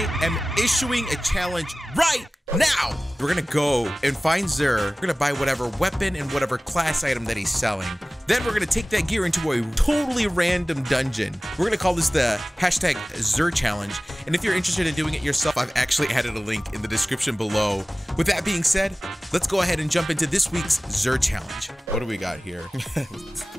I am issuing a challenge right now. We're gonna go and find Xur. We're gonna buy whatever weapon and whatever class item that he's selling. Then we're gonna take that gear into a totally random dungeon. We're gonna call this the hashtag Xur challenge. And if you're interested in doing it yourself, I've actually added a link in the description below. With that being said, let's go ahead and jump into this week's Xur challenge. What do we got here?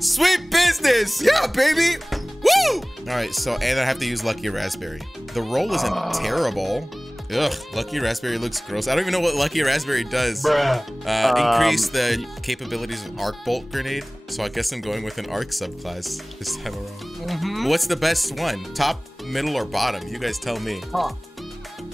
Sweet business! Yeah, baby! Woo! All right, so, and I have to use Lucky Raspberry. The roll isn't ah. terrible. Ugh, Lucky Raspberry looks gross. I don't even know what Lucky Raspberry does. Uh, increase Um, the capabilities of Arc Bolt Grenade. So I guess I'm going with an Arc subclass this time around. Mm-hmm. What's the best one? Top, middle, or bottom? You guys tell me. Top.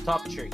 Top tree.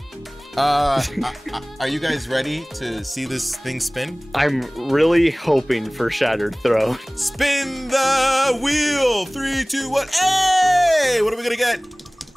Uh, I- I- are you guys ready to see this thing spin? I'm really hoping for Shattered Throne. Spin the wheel! Three, two, one. Hey! What are we gonna get?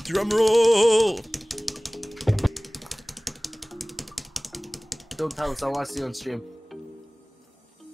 Drum roll! Don't tell us. I want to see you on stream.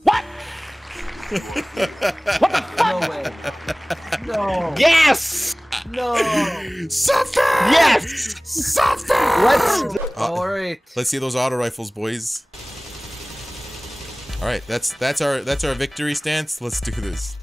What? no way. No. Yes! No. Suffer! Yes! Suffer! Let's. All right. Let's see those auto rifles, boys. All right, that's that's our that's our victory stance. Let's do this.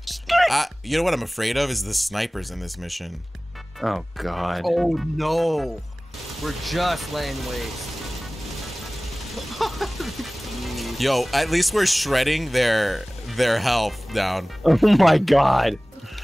Uh, you know what I'm afraid of is the snipers in this mission. Oh God. Oh no. We're just laying waste. Yo, at least we're shredding their their health down. Oh my God.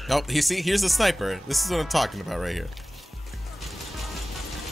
Nope, you see, here's the sniper. This is what I'm talking about right here.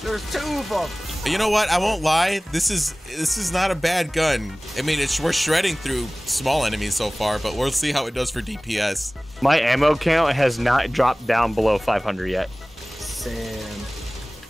There's two of them. You know what? I won't lie. This is this is not a bad gun. I mean, it's we're shredding through small enemies so far, but we'll see how it does for DPS. My ammo count has not dropped down below 500 yet. Sam.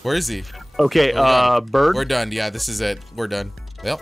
Where is he? Okay, We're uh, done. bird. We're done. Yeah, this is it. We're done. Well,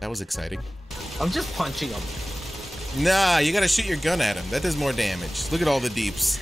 that was exciting. I'm just punching him. Nah, you gotta shoot your gun at him. That does more damage. Look at all the deeps.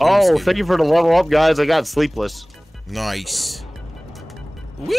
Oh, thank you for the level up, guys. I got sleepless. Nice. Whee!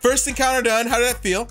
First encounter done. How did that feel?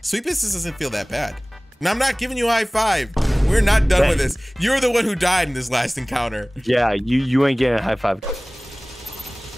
Sweet business doesn't feel that bad. Now I'm not giving you a high five. We're not done with this. You're the one who died in this last encounter. Yeah, you you ain't getting a high five.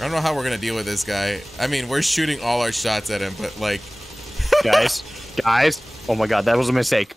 I don't know how we're gonna deal with this guy. I mean, we're shooting all our shots at him, but like, guys, guys. Oh my God, that was a mistake.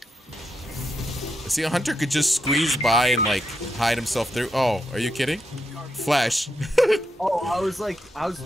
see, a hunter could just squeeze by and like hide himself through. Oh, are you kidding? Flash. Oh, I was like, I was.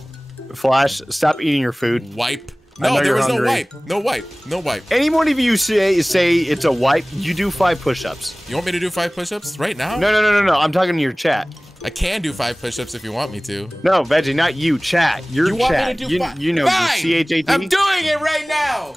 Flash, stop eating your food. wipe. No, there you're was no wipe. No wipe. No wipe. Any one of you say say it's a wipe, you do five push-ups. You want me to do five push-ups right now? No, no, no, no, no. I'm talking to your chat. I can do five push-ups if you want me to. No, Veggie, not you. Chat. Your You want me to do you, five? you know, Fine! C H A T. I'm doing it right now.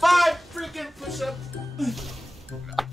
Five freaking push-ups.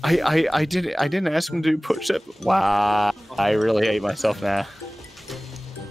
I, I, I didn't I didn't ask him to do push-up. Wow, I really hate myself now.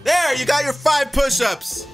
There, you got your five push-ups.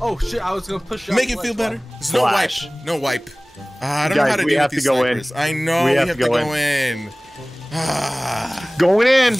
Oh shit! I was gonna push. up. Make it feel better. There's no wipe. No wipe. Ah, I don't Guys, know how to we deal have with to these go in. I know we have, to go, in. Ah, Going in.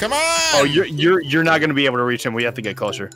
Come on. Oh, you're you're you're not gonna be able to reach him. We have to get closer.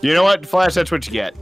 You know what, Flash? That's what you get.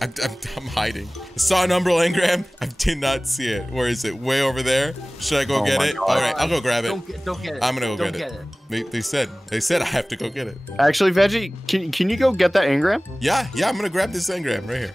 I'm, I'm, I'm hiding. I saw an umbral engram. I did not see it. Where is it? Way over there. Should I go Oh get it? God. All right, I'll go grab it. Don't get. Don't get it. I'm gonna go don't get, it. They, they said they said I have to go get it. Actually, Veggie, can can you go get that engram? Yeah, yeah, I'm gonna grab this engram right here.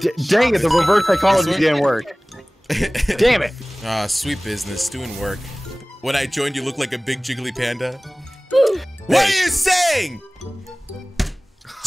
D- dang it, the reverse psychology didn't work. Damn it. Ah, sweet business, doing work. When I joined, you looked like a big jiggly panda. What are you saying?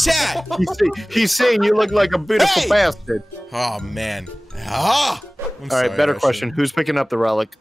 Chat. He's, say- he's saying you look like a beautiful Hey! bastard. Oh man. Ah. I'm All sorry, right, better Russian. question. Who's picking up the relic?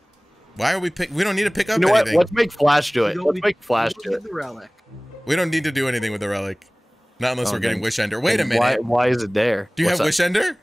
Why are we pick? We don't need to pick up You know what? Let's make Flash do it. Let's be- make Flash do get it. The relic. We don't need to do anything with the relic. Not unless Oh, we're getting then- Wish Ender. Wait a minute. Why, why is it there? do you What's have up? Wish Ender?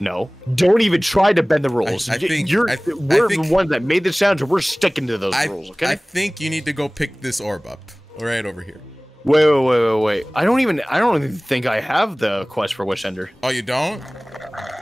No. Don't even try to bend the rules. I Y- think- You're, I- I we're think- the ones that made this challenge, and we're sticking to those I, rules, okay? I think you need to go pick this orb up. Right over here. Wait, wait, wait, wait, wait. I don't even. I don't even think I have the quest for Wish Ender. Oh, you don't?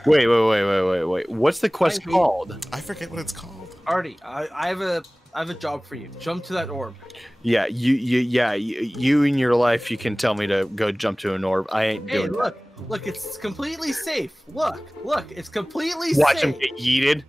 Wait, wait, wait, wait, wait, wait. What's the quest I hate- called? I forget what it's called. Artie, I, I have a I have a job for you. Jump to that orb. Yeah, you, you, yeah, you, you in your life, you can tell me to go jump to an orb. I ain't Hey, doing look, look, it's completely safe. Look, look, it's completely safe. Watch him safe. get yeeted.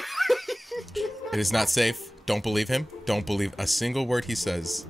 It is not safe. Don't believe him. Don't believe a single word he says.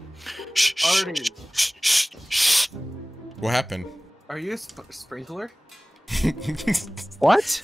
Shh, shh, Artie, shh, shh, shh. What happened? are you a sp- sprinkler? What?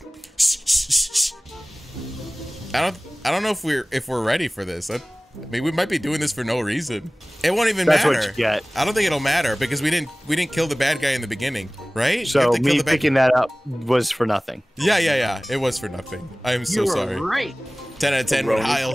I don't. I don't know if we're if we're ready for this. I, I mean, we might be doing this for no reason. It won't even That's matter. what you get. I don't think it'll matter because we didn't we didn't kill the bad guy in the beginning, right? You So have to kill me the bad- picking that up was for nothing. Yeah, yeah, yeah. It was for nothing. I am so you were sorry. right. Ten out of ten would hire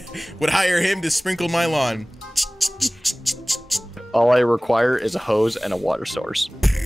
would hire him to sprinkle my lawn. All I require is a hose and a water source.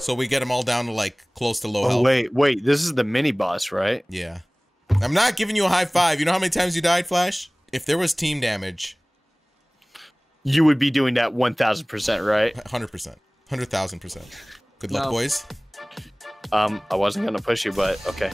So we get them all down to like close to low Oh health. wait, wait. This is the mini boss, right? Yeah. I'm not giving you a high five. You know how many times you died, Flash? If there was team damage, You would be doing that one thousand percent, right? 100%. 100,000%. Good luck, No. boys. Um, I wasn't gonna push you, but okay.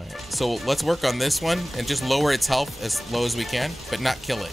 All right. So let's work on this one and just lower its health as low as we can, but not kill it.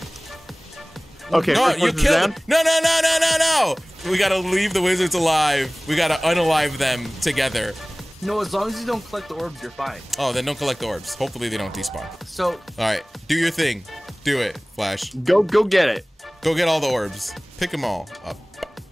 Okay, No, you person's killed No, no, no, no, no, no. We gotta leave the wizards alive. We gotta unalive them together. No, as long as you don't collect the orbs, you're fine. Oh, then don't collect the orbs. Hopefully they don't despawn. So, All right, do your thing. Do it, Flash. Go, go get it. Go get all the orbs. Pick them all up.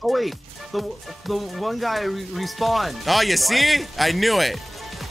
oh wait, the the one guy re- respawned. Oh, you see? I knew it.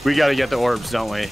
We gotta get the orbs, don't we?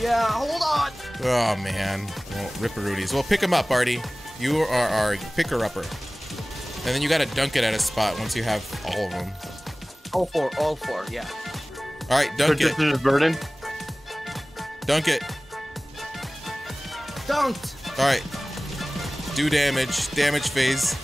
Yeah, hold on. Oh man, well, Ripperoodies. Well, pick them up, Artie. You are our picker upper. And then you gotta dunk it at a spot once you have all of them. All four, all four, yeah. All right, dunk it. Persistent burden. Dunk it. Dunked. All right. Do damage. Damage phase.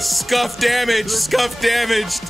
Scuff damage. Scuff damaged.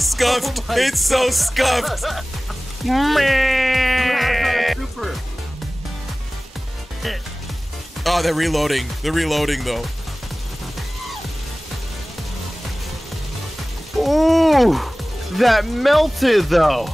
Scuffed. Oh it's so scuffed. Super. Oh, they're reloading. They're reloading though. Ooh, that melted though.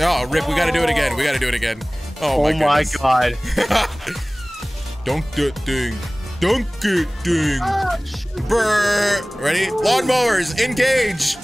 Oh, rip. We gotta do it again. We gotta do it again. Oh, Oh my, my, goodness. god. Dunk that thing. Dunk it thing. Oh, shoot. Brr. Ready? Lawnmowers, engage.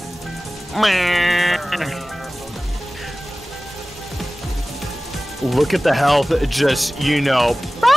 Look at the health. Just you know.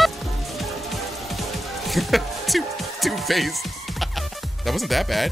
Two, two face. that wasn't that bad.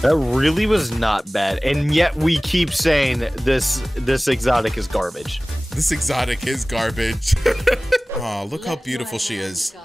That really was not bad, and yet we keep saying this this exotic is garbage. This exotic is garbage. oh, look how beautiful she is.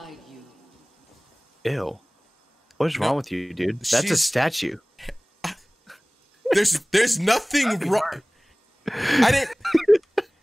Ew. What is No, wrong with you, dude? That's a she's- statue. There's there's nothing wrong. I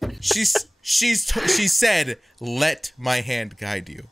didn't. She's she's she said, "Let my hand guide you."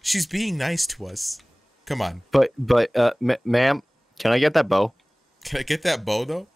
She's being nice to us. Come on, But but uh, ma- ma'am, can I get that bow? can I get that bow though?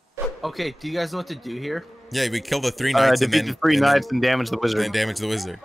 Okay, do you guys know what to do here? Yeah, we kill the three Uh, knights and defeat then the three and then- and damage the and wizard. damage the wizard.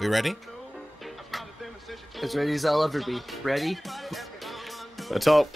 We ready? As ready as I'll ever be. Ready? Let's hope.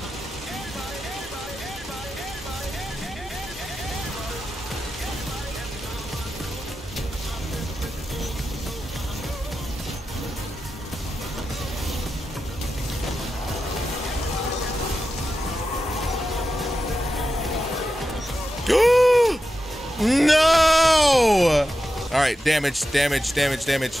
Right, damage, damage, damage, damage.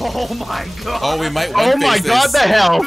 Oh my god. Oh, we might. Oh one my phase god, this. the hell.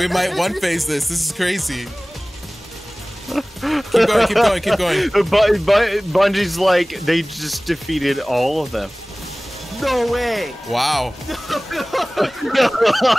We might one phase this. This is crazy. Keep going, keep going, keep going. but, but Bungie's like they just defeated all of them. No way. Wow.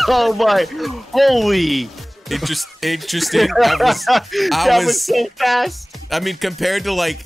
oh my! Holy! Interest, interesting. I was, I that was was, so fast. I mean, compared to like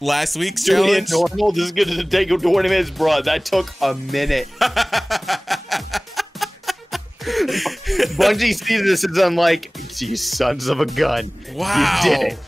last week's Dude, in challenge, normal, this is gonna take 20 minutes, bro. That took a minute. Bungie sees this and I'm like, you sons of a gun. wow, You did it.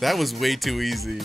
that was way too easy.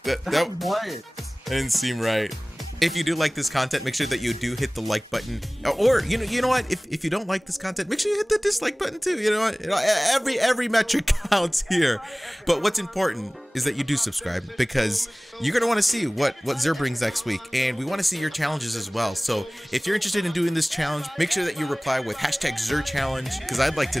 That that, That that didn't seem right. If you do like this content, make sure that you do hit the like button. Or you know, you know what? If, if you don't like this content, make sure you hit the dislike button too. You know what? You know, every every metric counts here. But what's important is that you do subscribe because you're gonna want to see what what Xur brings next week, and we want to see your challenges as well. So if you're interested in doing this challenge, make sure that you reply with hashtag Xur challenge because I'd like to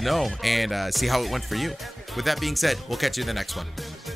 know and uh, see how it went for you. With that being said, we'll catch you in the next one.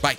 Bye.